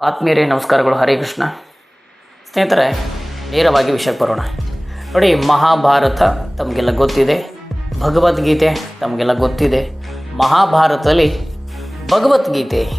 ಆತ್ಮೀಯರೇ, ನಮಸ್ಕಾರಗಳು. ಹರೇ ಕೃಷ್ಣ. ಸ್ನೇಹಿತರೆ, ನೇರವಾಗಿ ವಿಷಯಕ್ಕೆ ಬರೋಣ ನೋಡಿ, ಮಹಾಭಾರತ ತಮಗೆಲ್ಲ ಗೊತ್ತಿದೆ. ಭಗವದ್ಗೀತೆ ತಮಗೆಲ್ಲ ಗೊತ್ತಿದೆ. ಮಹಾಭಾರತದಲ್ಲಿ ಭಗವದ್ಗೀತೆ.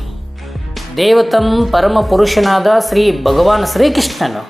ದೇವತಂ ಪರಮ ಪುರುಷನಾದ ಶ್ರೀ ಭಗವಾನ್ ಶ್ರೀಕೃಷ್ಣನು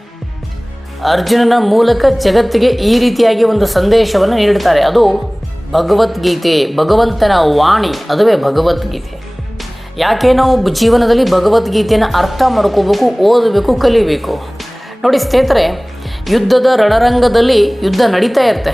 ಅರ್ಜುನನ ಮೂಲಕ ಜಗತ್ತಿಗೆ ಈ ರೀತಿಯಾಗಿ ಒಂದು ಸಂದೇಶವನ್ನು ನೀಡುತ್ತಾರೆ ಅದು ಭಗವದ್ಗೀತೆ, ಭಗವಂತನ ವಾಣಿ, ಅದುವೇ ಭಗವದ್ಗೀತೆ. ಯಾಕೆ ನಾವು ಜೀವನದಲ್ಲಿ ಭಗವದ್ಗೀತೆಯನ್ನು ಅರ್ಥ ಮಾಡ್ಕೋಬೇಕು, ಓದಬೇಕು, ಕಲಿಬೇಕು? ನೋಡಿ ಸ್ನೇಹಿತರೆ, ಯುದ್ಧದ ರಣರಂಗದಲ್ಲಿ ಯುದ್ಧ ನಡೀತಾ ಇರುತ್ತೆ.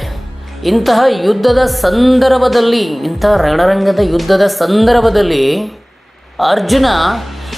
ಇಂತಹ ಯುದ್ಧದ ಸಂದರ್ಭದಲ್ಲಿ ಇಂತಹ ರಣರಂಗದ ಯುದ್ಧದ ಸಂದರ್ಭದಲ್ಲಿ ಅರ್ಜುನ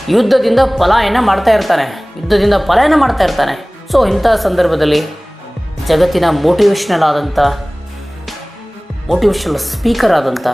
ಯುದ್ಧದಿಂದ ಪಲಾಯನ ಮಾಡ್ತಾ ಇರ್ತಾನೆ. ಯುದ್ಧದಿಂದ ಪಲಾಯನ ಮಾಡ್ತಾ ಇರ್ತಾನೆ. ಸೊ ಇಂಥ ಸಂದರ್ಭದಲ್ಲಿ ಜಗತ್ತಿನ ಮೋಟಿವೇಶ್ನಲ್ ಆದಂಥ ಮೋಟಿವೇಶ್ನಲ್ ಸ್ಪೀಕರ್ ಆದಂಥ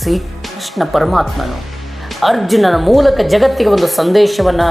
ಶ್ರೀಕೃಷ್ಣ ಪರಮಾತ್ಮನು ಅರ್ಜುನನ ಮೂಲಕ ಜಗತ್ತಿಗೆ ಒಂದು ಸಂದೇಶವನ್ನು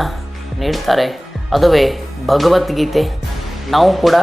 ನೀಡ್ತಾರೆ. ಅದುವೇ ಭಗವದ್ಗೀತೆ. ನಾವು ಕೂಡ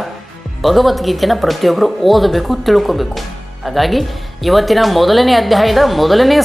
ಭಗವದ್ಗೀತೆನ ಪ್ರತಿಯೊಬ್ಬರು ಓದಬೇಕು, ತಿಳ್ಕೋಬೇಕು. ಹಾಗಾಗಿ ಇವತ್ತಿನ ಮೊದಲನೇ ಅಧ್ಯಾಯದ ಮೊದಲನೇ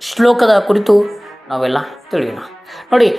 ಶ್ಲೋಕದ ಕುರಿತು ನಾವೆಲ್ಲ ತಿಳಿಯೋಣ. ನೋಡಿ,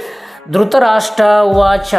ಧೃತರಾಷ್ಟ್ರ ವಾಚ.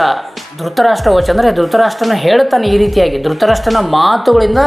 ಧೃತರಾಷ್ಟ್ರ ವಾಚ ಅಂದರೆ ಧೃತರಾಷ್ಟ್ರನ ಹೇಳ್ತಾನೆ ಈ ರೀತಿಯಾಗಿ. ಧೃತರಾಷ್ಟ್ರನ ಮಾತುಗಳಿಂದ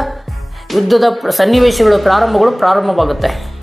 ಯುದ್ಧದ ಸನ್ನಿವೇಶಗಳು, ಪ್ರಾರಂಭಗಳು ಪ್ರಾರಂಭವಾಗುತ್ತೆ.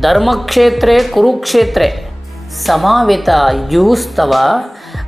ಧರ್ಮಕ್ಷೇತ್ರೆ, ಕುರುಕ್ಷೇತ್ರೆ. ಸಮಾವಿತ ಯೂಸ್ತವ,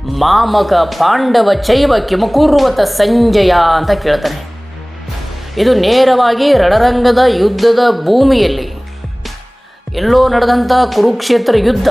ಮಾಮಕ ಪಾಂಡವ ಚೈವ ಕಿಮಕುರ್ವತ ಸಂಜಯ ಅಂತ ಕೇಳ್ತಾನೆ ಇದು ನೇರವಾಗಿ ರಣರಂಗದ ಯುದ್ಧದ ಭೂಮಿಯಲ್ಲಿ. ಎಲ್ಲೋ ನಡೆದಂಥ ಕುರುಕ್ಷೇತ್ರ ಯುದ್ಧ.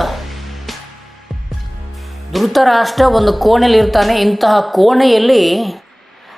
ಧೃತರಾಷ್ಟ್ರ ಒಂದು ಕೋಣೆಯಲ್ಲಿ ಇರ್ತಾನೆ, ಇಂತಹ ಕೋಣೆಯಲ್ಲಿ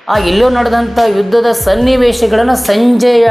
ಆ ಎಲ್ಲೋ ನಡೆದಂಥ ಯುದ್ಧದ ಸನ್ನಿವೇಶಗಳನ್ನು ಸಂಜಯ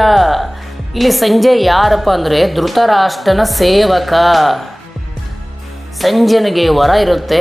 ಇಲ್ಲಿ ಸಂಜೆ ಯಾರಪ್ಪ ಅಂದರೆ ಧೃತರಾಷ್ಟ್ರನ ಸೇವಕ. ಸಂಜೆನಿಗೆ ವರ ಇರುತ್ತೆ.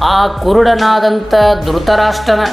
ಆ ಕುರುಡನಾದಂಥ ಧೃತರಾಷ್ಟ್ರನ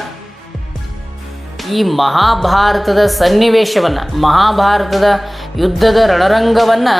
ಈ ಮಹಾಭಾರತದ ಸನ್ನಿವೇಶವನ್ನು, ಮಹಾಭಾರತದ ಯುದ್ಧದ ರಣರಂಗವನ್ನು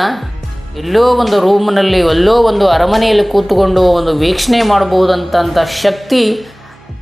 ಎಲ್ಲೋ ಒಂದು ರೂಮ್ನಲ್ಲಿ, ಎಲ್ಲೋ ಒಂದು ಅರಮನೆಯಲ್ಲಿ ಕೂತ್ಕೊಂಡು ಒಂದು ವೀಕ್ಷಣೆ ಮಾಡಬಹುದಂತ ಶಕ್ತಿ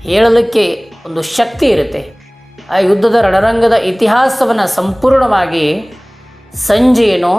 ಹೇಳಲಿಕ್ಕೆ ಒಂದು ಶಕ್ತಿ ಇರುತ್ತೆ. ಆ ಯುದ್ಧದ ರಣರಂಗದ ಇತಿಹಾಸವನ್ನು ಸಂಪೂರ್ಣವಾಗಿ ಸಂಜೆಯನೋ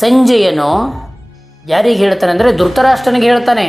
ಸಂಜೆಯನೋ ಯಾರಿಗೆ ಹೇಳ್ತಾನೆ ಅಂದರೆ ಧೃತರಾಷ್ಟ್ರನಿಗೆ ಹೇಳ್ತಾನೆ.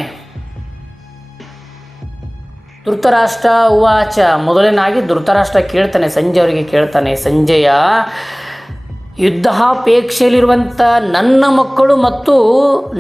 ಧೃತರಾಷ್ಟ್ರ ಉವಾಚ ಮೊದಲನಾಗಿ ಧೃತರಾಷ್ಟ್ರ ಕೇಳ್ತಾನೆ, ಸಂಜೆ ಅವರಿಗೆ ಕೇಳ್ತಾನೆ, ಸಂಜೆಯ ಯುದ್ಧಾಪೇಕ್ಷೆಯಲ್ಲಿರುವಂಥ ನನ್ನ ಮಕ್ಕಳು ಮತ್ತು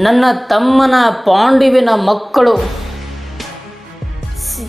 ನನ್ನ ತಮ್ಮನ ಪಾಂಡುವಿನ ಮಕ್ಕಳು.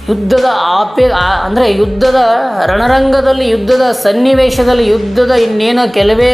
ಯುದ್ಧದ ಆಪೇ ಅಂದರೆ ಯುದ್ಧದ ರಣರಂಗದಲ್ಲಿ, ಯುದ್ಧದ ಸನ್ನಿವೇಶದಲ್ಲಿ, ಯುದ್ಧದ ಇನ್ನೇನು ಕೆಲವೇ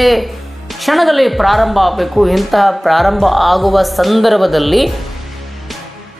ಕ್ಷಣದಲ್ಲಿ ಪ್ರಾರಂಭ ಆಗಬೇಕು. ಇಂತಹ ಪ್ರಾರಂಭ ಆಗುವ ಸಂದರ್ಭದಲ್ಲಿ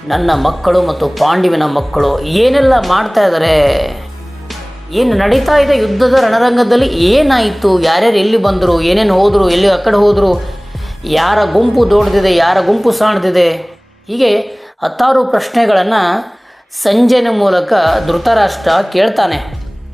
ನನ್ನ ಮಕ್ಕಳು ಮತ್ತು ಪಾಂಡಿವಿನ ಮಕ್ಕಳು ಏನೆಲ್ಲ ಮಾಡ್ತಾ ಇದ್ದಾರೆ? ಏನು ನಡೀತಾ ಇದೆ ಯುದ್ಧದ ರಣರಂಗದಲ್ಲಿ? ಏನಾಯಿತು? ಯಾರ್ಯಾರು ಎಲ್ಲಿ ಬಂದರು? ಏನೇನು ಹೋದರು? ಎಲ್ಲಿ ಆ ಕಡೆ ಹೋದರು? ಯಾರ ಗುಂಪು ದೊಡ್ದಿದೆ ಯಾರ ಗುಂಪು ಸಾಣದಿದೆ ಹೀಗೆ ಹತ್ತಾರು ಪ್ರಶ್ನೆಗಳನ್ನು ಸಂಜಯನ ಮೂಲಕ ಧೃತರಾಷ್ಟ್ರ ಕೇಳ್ತಾನೆ,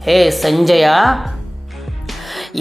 ಹೇ ಸಂಜಯ,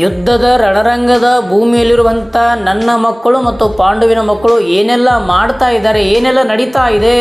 ಯುದ್ಧದ ರಣರಂಗದ ಭೂಮಿಯಲ್ಲಿರುವಂಥ ನನ್ನ ಮಕ್ಕಳು ಮತ್ತು ಪಾಂಡುವಿನ ಮಕ್ಕಳು ಏನೆಲ್ಲ ಮಾಡ್ತಾ ಇದ್ದಾರೆ, ಏನೆಲ್ಲ ನಡೀತಾ ಇದೆ?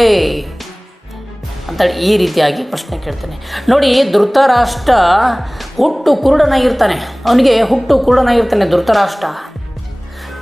ಅಂತೇಳಿ ಈ ರೀತಿಯಾಗಿ ಪ್ರಶ್ನೆ ಕೇಳ್ತಾನೆ. ನೋಡಿ, ಧೃತರಾಷ್ಟ್ರ ಹುಟ್ಟು ಕುರುಡನಾಗಿರ್ತಾನೆ ಅವನಿಗೆ ಹುಟ್ಟು ಕುರುಡನಾಗಿರ್ತಾನೆ ಧೃತರಾಷ್ಟ್ರ.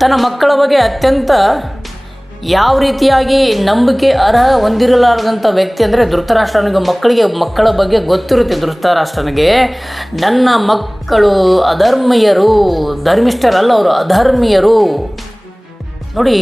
ತನ್ನ ಮಕ್ಕಳ ಬಗ್ಗೆ ಅತ್ಯಂತ ಯಾವ ರೀತಿಯಾಗಿ ನಂಬಿಕೆ ಅರ್ಹ ಹೊಂದಿರಲಾರದಂಥ ವ್ಯಕ್ತಿ ಅಂದರೆ ಧೃತರಾಷ್ಟ್ರನಿಗೆ ಮಕ್ಕಳಿಗೆ, ಮಕ್ಕಳ ಬಗ್ಗೆ ಗೊತ್ತಿರುತ್ತೆ ಧೃತರಾಷ್ಟ್ರನಿಗೆ. ನನ್ನ ಮಕ್ಕಳು ಅಧರ್ಮೀಯರು, ಧರ್ಮಿಷ್ಠರಲ್ಲ ಅವರು, ಅಧರ್ಮೀಯರು. ನೋಡಿ,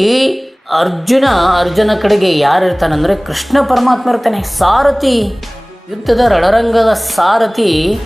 ಅರ್ಜುನ ಅರ್ಜುನ ಕಡೆಗೆ ಯಾರು ಇರ್ತಾನಂದರೆ ಕೃಷ್ಣ ಪರಮಾತ್ಮ ಇರ್ತಾನೆ. ಸಾರಥಿ, ಯುದ್ಧದ ರಣರಂಗದ ಸಾರಥಿ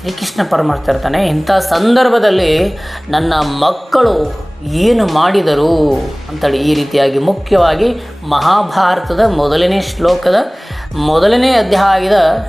ಶ್ರೀಕೃಷ್ಣ ಪರಮಾತ್ಮ ಇರ್ತಾನೆ. ಇಂಥ ಸಂದರ್ಭದಲ್ಲಿ ನನ್ನ ಮಕ್ಕಳು ಏನು ಮಾಡಿದರು ಅಂತೇಳಿ ಈ ರೀತಿಯಾಗಿ ಮುಖ್ಯವಾಗಿ ಮಹಾಭಾರತದ ಮೊದಲನೇ ಶ್ಲೋಕದ ಮೊದಲನೇ ಅಧ್ಯಾಯದ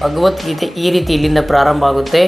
ಭಗವದ್ಗೀತೆ ಈ ರೀತಿ ಇಲ್ಲಿಂದ ಪ್ರಾರಂಭ ಆಗುತ್ತೆ.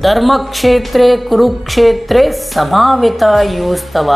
ಧರ್ಮಕ್ಷೇತ್ರೇ ಕುರುಕ್ಷೇತ್ರೇ ಸಮಾವಿತ ಯೂಸ್ತವ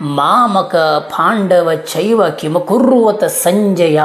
ಮಾಮಕ ಪಾಂಡವ ಚೈವ ಕಿಮಕುರ್ವತ ಸಂಜಯ.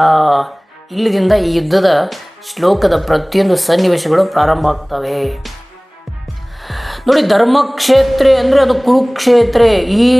ಇಲ್ಲಿದಿಂದ ಈ ಯುದ್ಧದ ಶ್ಲೋಕದ ಪ್ರತಿಯೊಂದು ಸನ್ನಿವೇಶಗಳು ಪ್ರಾರಂಭ ಆಗ್ತವೆ. ನೋಡಿ, ಧರ್ಮಕ್ಷೇತ್ರ ಅಂದರೆ ಅದು ಕುರುಕ್ಷೇತ್ರ. ಈ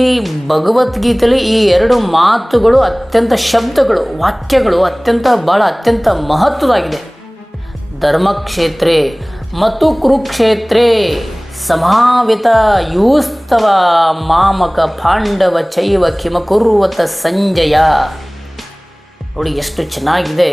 ಭಗವದ್ಗೀತೆಯಲ್ಲಿ ಈ ಎರಡು ಮಾತುಗಳು ಅತ್ಯಂತ ಶಬ್ದಗಳು, ವಾಕ್ಯಗಳು ಅತ್ಯಂತ ಭಾಳ ಅತ್ಯಂತ ಮಹತ್ವದಾಗಿದೆ. ಧರ್ಮಕ್ಷೇತ್ರ ಮತ್ತು ಕುರುಕ್ಷೇತ್ರ. ಸಮಾವಿತ ಯೂಸ್ತವ ಮಾಮಕ ಪಾಂಡವ ಚೈವ ಕಿಮಕುರ್ವತ ಸಂಜಯ. ನೋಡಿ, ಎಷ್ಟು ಚೆನ್ನಾಗಿದೆ.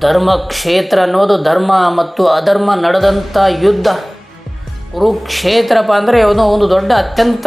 ಧರ್ಮಕ್ಷೇತ್ರ ಅನ್ನೋದು ಧರ್ಮ ಮತ್ತು ಅಧರ್ಮ ನಡೆದಂಥ ಯುದ್ಧ. ಕುರುಕ್ಷೇತ್ರಪ್ಪ ಅಂದರೆ ಯಾವುದೋ ಒಂದು ದೊಡ್ಡ ಅತ್ಯಂತ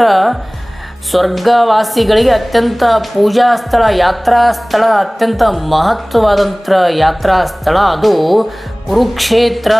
ಸ್ವರ್ಗವಾಸಿಗಳಿಗೆ ಅತ್ಯಂತ ಪೂಜಾ ಸ್ಥಳ, ಯಾತ್ರಾ ಸ್ಥಳ, ಅತ್ಯಂತ ಮಹತ್ವವಾದಂಥ ಯಾತ್ರಾ ಸ್ಥಳ. ಅದು ಕುರುಕ್ಷೇತ್ರ.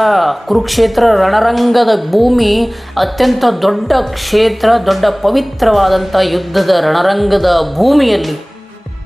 ಕುರುಕ್ಷೇತ್ರ ರಣರಂಗದ ಭೂಮಿ, ಅತ್ಯಂತ ದೊಡ್ಡ ಕ್ಷೇತ್ರ, ದೊಡ್ಡ ಪವಿತ್ರವಾದಂಥ ಯುದ್ಧದ ರಣರಂಗದ ಭೂಮಿಯಲ್ಲಿ.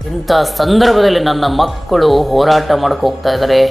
ಇಂಥ ಸಂದರ್ಭದಲ್ಲಿ ನನ್ನ ಮಕ್ಕಳು ಹೋರಾಟ ಹೋಗ್ತಾ ಇದ್ದಾರೆ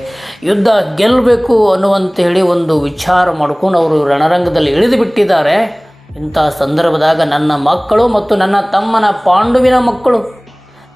ಯುದ್ಧ ಗೆಲ್ಲಬೇಕು ಅನ್ನುವಂಥೇಳಿ ಒಂದು ವಿಚಾರ ಮಾಡ್ಕೊಂಡು ಅವರು ರಣರಂಗದಲ್ಲಿ ಇಳಿದು ಬಿಟ್ಟಿದ್ದಾರೆ. ಇಂಥ ಸಂದರ್ಭದಾಗ ನನ್ನ ಮಕ್ಕಳು ಮತ್ತು ನನ್ನ ತಮ್ಮನ ಪಾಂಡುವಿನ ಮಕ್ಕಳು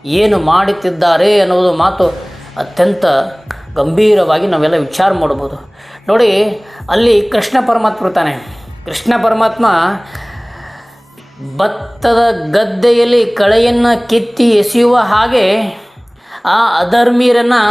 ಏನು ಮಾಡುತ್ತಿದ್ದಾರೆ ಅನ್ನೋದು ಮಾತು ಅತ್ಯಂತ ಗಂಭೀರವಾಗಿ ನಾವೆಲ್ಲ ವಿಚಾರ ಮಾಡ್ಬೋದು. ನೋಡಿ, ಅಲ್ಲಿ ಕೃಷ್ಣ ಪರಮಾತ್ಮ ಬರ್ತಾನೆ ಕೃಷ್ಣ ಪರಮಾತ್ಮ ಭತ್ತದ ಗದ್ದೆಯಲ್ಲಿ ಕಳೆಯನ್ನು ಕಿತ್ತಿ ಎಸೆಯುವ ಹಾಗೆ ಆ ಅಧರ್ಮೀಯರನ್ನು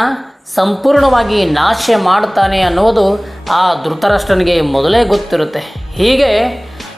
ಸಂಪೂರ್ಣವಾಗಿ ನಾಶ ಮಾಡ್ತಾನೆ ಅನ್ನೋದು ಆ ಧೃತರಾಷ್ಟ್ರನಿಗೆ ಮೊದಲೇ ಗೊತ್ತಿರುತ್ತೆ. ಹೀಗೆ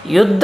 ಯುದ್ಧ,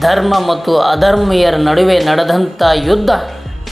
ಧರ್ಮ ಮತ್ತು ಅಧರ್ಮೀಯರ ನಡುವೆ ನಡೆದಂಥ ಯುದ್ಧ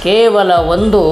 ಕೇವಲ ಒಂದು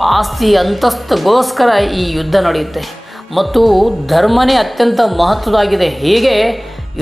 ಆಸ್ತಿ ಅಂತಸ್ತುಗೋಸ್ಕರ ಈ ಯುದ್ಧ ನಡೆಯುತ್ತೆ. ಮತ್ತು ಧರ್ಮನೇ ಅತ್ಯಂತ ಮಹತ್ವದಾಗಿದೆ ಹೀಗೆ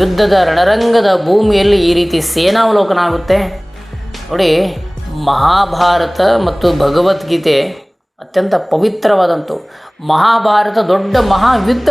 ಯುದ್ಧದ ರಣರಂಗದ ಭೂಮಿಯಲ್ಲಿ ಈ ರೀತಿ ಸೇನಾವಲೋಕನ ಆಗುತ್ತೆ ನೋಡಿ, ಮಹಾಭಾರತ ಮತ್ತು ಭಗವದ್ಗೀತೆ ಅತ್ಯಂತ ಪವಿತ್ರವಾದಂತು ಮಹಾಭಾರತ ದೊಡ್ಡ ಮಹಾಯುದ್ಧ.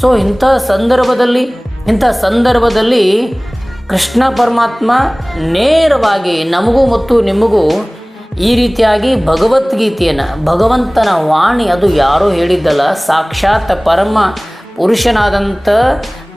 ಸೊ ಇಂಥ ಸಂದರ್ಭದಲ್ಲಿ ಇಂಥ ಸಂದರ್ಭದಲ್ಲಿ ಕೃಷ್ಣ ಪರಮಾತ್ಮ ನೇರವಾಗಿ ನಮಗೂ ಮತ್ತು ನಿಮಗೂ ಈ ರೀತಿಯಾಗಿ ಭಗವದ್ಗೀತೆಯನ್ನು, ಭಗವಂತನ ವಾಣಿ ಅದು ಯಾರೂ ಹೇಳಿದ್ದಲ್ಲ, ಸಾಕ್ಷಾತ್ ಪರಮ ಪುರುಷನಾದಂಥ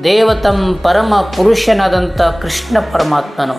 ದೇವತಂ ಪರಮ ಪುರುಷನಾದಂಥ ಕೃಷ್ಣ ಪರಮಾತ್ಮನು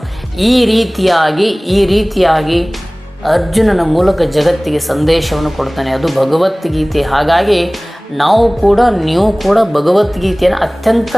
ಈ ರೀತಿಯಾಗಿ ಈ ರೀತಿಯಾಗಿ ಅರ್ಜುನನ ಮೂಲಕ ಜಗತ್ತಿಗೆ ಸಂದೇಶವನ್ನು ಕೊಡ್ತಾನೆ. ಅದು ಭಗವದ್ಗೀತೆ. ಹಾಗಾಗಿ ನಾವು ಕೂಡ, ನೀವು ಕೂಡ ಭಗವದ್ಗೀತೆಯನ್ನು ಅತ್ಯಂತ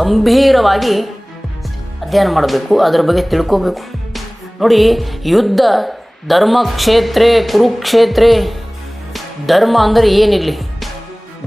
ಗಂಭೀರವಾಗಿ ಅಧ್ಯಯನ ಮಾಡಬೇಕು, ಅದರ ಬಗ್ಗೆ ತಿಳ್ಕೋಬೇಕು. ನೋಡಿ, ಯುದ್ಧ ಧರ್ಮಕ್ಷೇತ್ರೇ ಕುರುಕ್ಷೇತ್ರೇ, ಧರ್ಮ ಅಂದರೆ ಏನಿರಲಿ?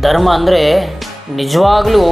ಧರ್ಮ ಅಂದರೆ ನಿಜವಾಗಲೂ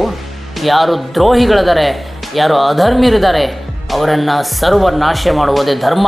ಯಾರು ದ್ರೋಹಿಗಳಿದ್ದಾರೆ ಯಾರು ಅಧರ್ಮಿರಿದ್ದಾರೆ ಅವರನ್ನು ಸರ್ವನಾಶ ಮಾಡುವುದೇ ಧರ್ಮ.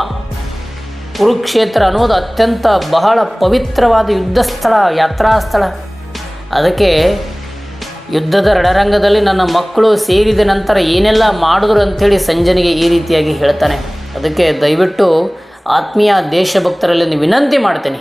ಕುರುಕ್ಷೇತ್ರ ಅನ್ನೋದು ಅತ್ಯಂತ ಬಹಳ ಪವಿತ್ರವಾದ ಯುದ್ಧ ಸ್ಥಳ ಯಾತ್ರಾ ಸ್ಥಳ ಅದಕ್ಕೆ ಯುದ್ಧದ ರಣರಂಗದಲ್ಲಿ ನನ್ನ ಮಕ್ಕಳು ಸೇರಿದ ನಂತರ ಏನೆಲ್ಲ ಮಾಡಿದ್ರು ಅಂಥೇಳಿ ಸಂಜನಿಗೆ ಈ ರೀತಿಯಾಗಿ ಹೇಳ್ತಾನೆ. ಅದಕ್ಕೆ ದಯವಿಟ್ಟು ಆತ್ಮೀಯ ದೇಶಭಕ್ತರಲ್ಲಿ ವಿನಂತಿ ಮಾಡ್ತೀನಿ.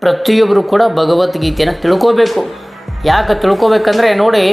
ಪ್ರತಿಯೊಬ್ಬರು ಕೂಡ ಭಗವದ್ಗೀತೆಯನ್ನು ತಿಳ್ಕೋಬೇಕು. ಯಾಕೆ ತಿಳ್ಕೊಬೇಕಂದ್ರೆ ನೋಡಿ,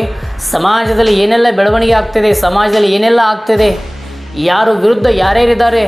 ಸಮಾಜದಲ್ಲಿ ಏನೆಲ್ಲ ಬೆಳವಣಿಗೆ ಆಗ್ತಿದೆ, ಸಮಾಜದಲ್ಲಿ ಏನೆಲ್ಲ ಆಗ್ತಿದೆ, ಯಾರು ವಿರುದ್ಧ ಯಾರ್ಯಾರಿದ್ದಾರೆ,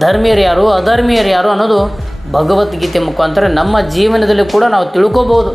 ಧರ್ಮೀಯರು ಯಾರು, ಅಧರ್ಮೀಯರು ಯಾರು ಅನ್ನೋದು ಭಗವದ್ಗೀತೆ ಮುಖಾಂತರ ನಮ್ಮ ಜೀವನದಲ್ಲಿ ಕೂಡ ನಾವು ತಿಳ್ಕೊಬೋದು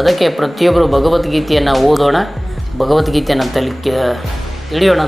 ಅದಕ್ಕೆ ಪ್ರತಿಯೊಬ್ಬರು ಭಗವದ್ಗೀತೆಯನ್ನು ಓದೋಣ, ಭಗವದ್ಗೀತೆಯನ್ನು ತಲಿಕ್ಕೆ ತಿಳಿಯೋಣ